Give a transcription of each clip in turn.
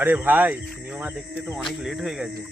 আরে ভাই সিনেমা দেখতে তো অনেক লেট হয়ে গেছে।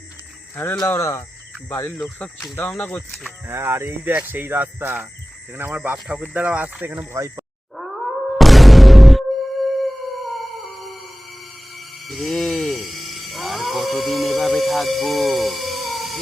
হ্যাঁ রে লাউরা বাড়ির লোক সব চিন্তা ভাবনা করছে। হ্যাঁ আর এই দেখ সেই রাস্তা। এখানে আমার বাপ ঠাকুর দ্বারা আসতে এখানে ভয় পা রে আর কতদিন এভাবে থাকব?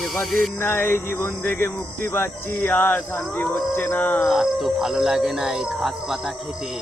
এবাদিন না এই জীবন থেকে মুক্তি পাচ্ছি আর শান্তি হচ্ছে না। আর তো ভালো লাগে না এই ঘাস পাতা খেতে।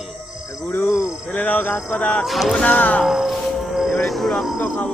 গুরু ফেলে দাও ঘাস পাতা খাব না। এবার একটু রক্ত খাব।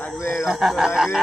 লাগবে রক্ত লাগবে।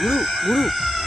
গুরু গুরু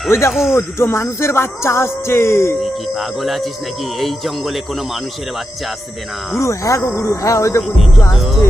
ওই দেখো দুটো মানুষের বাচ্চা আসছে। তুই কি পাগল আছিস নাকি? এই জঙ্গলে কোনো মানুষের বাচ্চা আসবে না। গুরু হ্যাঁ গো গুরু হ্যাঁ ওই দেখো দুটো আসছে।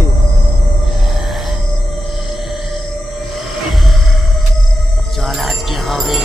চল আজকে হবে।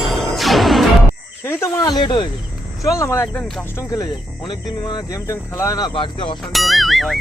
সেই তো মানে লেট হয়ে গেছে। চল না মানে একদিন কাস্টম খেলে যাই। অনেকদিন মানে গেম টেম খেলা হয় না বাড়িতে অশান্তি অনেক হয়।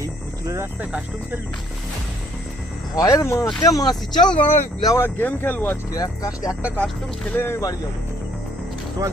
এই পুতুলের রাস্তায় কাস্টম খেলবি? ভয়ের মাকে মাসি চল মানে আমরা গেম খেলব আজকে। এক কাস্ট একটা কাস্টম খেলে আমি বাড়ি যাব। চল।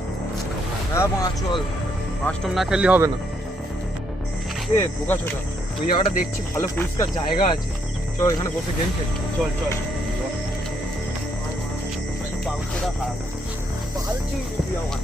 হ্যাঁ মা চল। কাস্টম না খেললে হবে না। এ বোকা ছোটা ওই জায়গাটা দেখছি ভালো পরিষ্কার জায়গা আছে। চল এখানে বসে গেম খেলি। চল চল। পাউচটা খারাপ। বুদ্ধি আমার।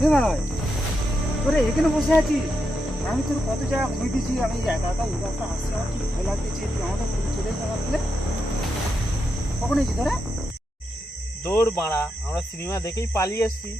হে ভাই তোরা এখানে বসে আছি। আমি তোর কত জায়গা খুঁজে দিয়েছি আমি একা একা এই রাস্তা আসছি আমার কি ভয় লাগতেছে তুই আমাদের পুরো চলে যাওয়ার বলে কখন এসেছি তোরা? দৌড় বাড়া আমরা সিনেমা দেখেই পালিয়ে এসছি।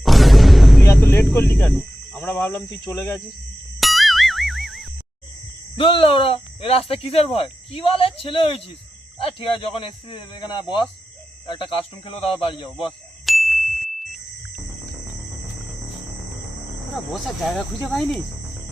তুই এত লেট করলি কেন? আমরা ভাবলাম তুই চলে গেছিস। ধরলে ওরা এই রাস্তা কিসের ভয়? কি বলে? ছেলে হয়েছিস। আর ঠিক আছে যখন এসছিস এখানে বস একটা কাস্টম খেলো তারপর বাড়ি যাব বস। তোরা বসার জায়গা খুঁজে পাইনিস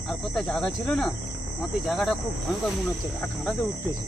আর কোথায় জায়গা ছিল না? আমাদের জায়গাটা খুব ভয়ঙ্কর মনে হচ্ছে। আর কাঁটাতে উঠতেছে।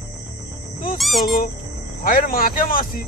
ভাইয়ের মাকে মাসি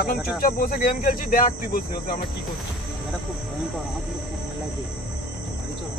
এখন চুপচাপ বসে গেম খেলছি দেখ তুই বসে বসে আমরা কি করছি। জায়গাটা খুব ভয়ঙ্কর আমার কিন্তু খুব বাড়ি চল।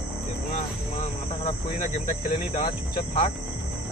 মা মা মাথা খারাপ করি না গেমটা খেলে নিই দাঁড়া চুপচাপ থাক।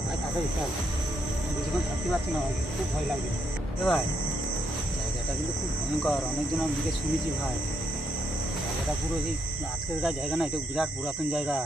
ভাই তাড়াতাড়ি চল বেশিক্ষণ থাকতে পারছি না ভাই খুব ভয় লাগবে এ ভাই জায়গাটা কিন্তু খুব ভয়ঙ্কর অনেকজন আমি দিকে শুনেছি ভাই। জায়গাটা পুরো এই আজকেরকার জায়গা না, এটা বিরাট পুরাতন জায়গা।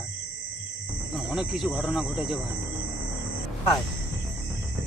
অনেক কিছু ঘটনা ঘটেছে ভাই। ভাই,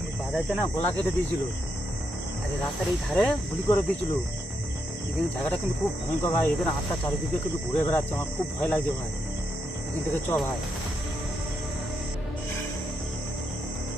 এই বাজাইতে না গলা কেটে দিয়েছিল। আর রাস্তার এই ধারে গুলি করে দিয়েছিল। এখানে জায়গাটা কিন্তু খুব ভয়ঙ্কর ভাই। এদের হাতটা চারিদিকে কিন্তু ঘুরে বেড়াচ্ছে। আমার খুব ভয় লাগছে ভাই। এখান থেকে চ ভাই।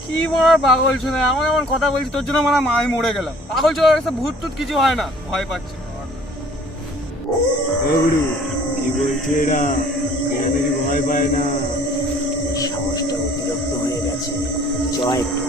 কি বলার পাগল ছিল? এমন এমন কথা বলছি, তোর জন্য মানে আমি মরে গেলাম। পাগল গেছে ভূত টুত কিছু হয় না। ভয় পাচ্ছি। কি বলছে এরা? এরা নাকি ভয় পায় না? সাহসটা অতিরিক্ত হয়ে গেছে। জয় একটু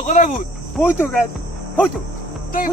কোথায় ভূত ওই গাছ। ওই তাই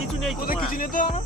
কিছু নেই কোথায় কিছু নেই তো? আমার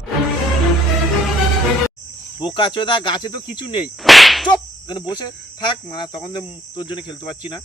চোদা গাছে তো কিছু নেই। চুপ! এখানে বসে থাক মানে তখন তো তোর জন্য খেলতে পারছি না।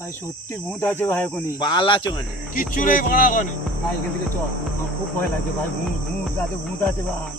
ভাই সত্যি ভূত আছে ভাই এখনই। বাল আছে ওখানে। কিচ্ছু নেই ভাড়া কনে ভাই এখান থেকে চল। আমার খুব ভয় লাগে ভাই ভূত ভূত আছে ভূত আছে ভাই।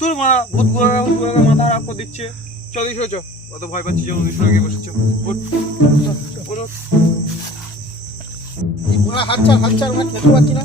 তোর মারা ভূত ঘোরা মাথা খারাপ করে দিচ্ছে। চল দিস চো অত ভয় পাচ্ছি যখন দিস গিয়ে বসেছ। হাত ছাড় হাত ছাড় ওরা খেলতে পারছি না।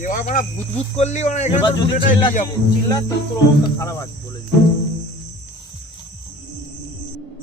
এবার মারা ভূত ভূত করলি মানে এখানে এবার যদি চিল্লা যাব। চিল্লা তাহলে তোর অবস্থা খারাপ আছে বলে দিচ্ছি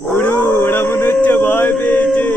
গুরু ওরা মনে হচ্ছে ভয় পেয়েছে।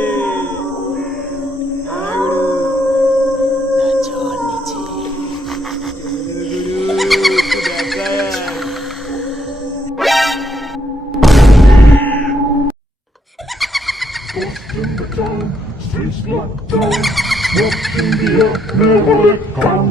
Streets locked down. Calm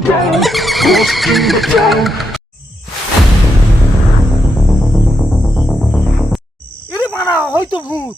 down. Lost in the town. এরে মারা হয়তো ভূত।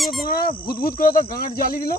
এ মারা ভূত ভূত করে তো গাঁট জ্বালি দিল।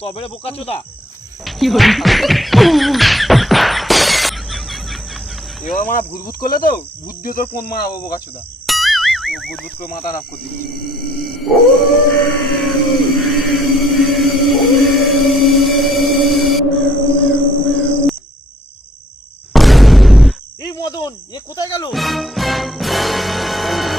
তবে রে বোকা চোদা। এবার মারা ভূত ভূত করলে তো? ভূত দিয়ে তোর কোন মারাবো বোকা চোদা? ও ভূত ভূত করে মাথা রাখ করে দিচ্ছি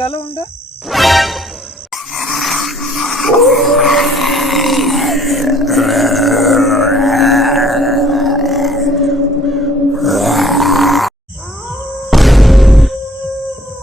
কোথায় গেল ওটা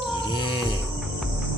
কিরে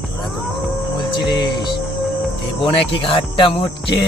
তোরা তো খুব বলছিলিস দেবো নাকি ঘাটটা মোটকে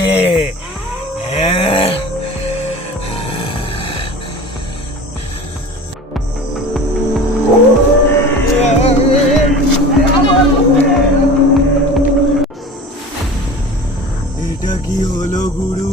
হলো গুরু।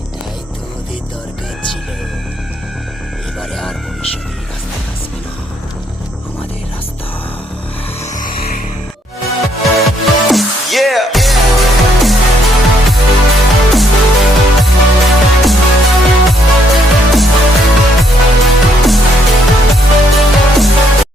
এটাই তো ওদের দরকার ছিল। এবারে আর ভবিষ্যতের রাস্তা আসবে না। আমাদের রাস্তা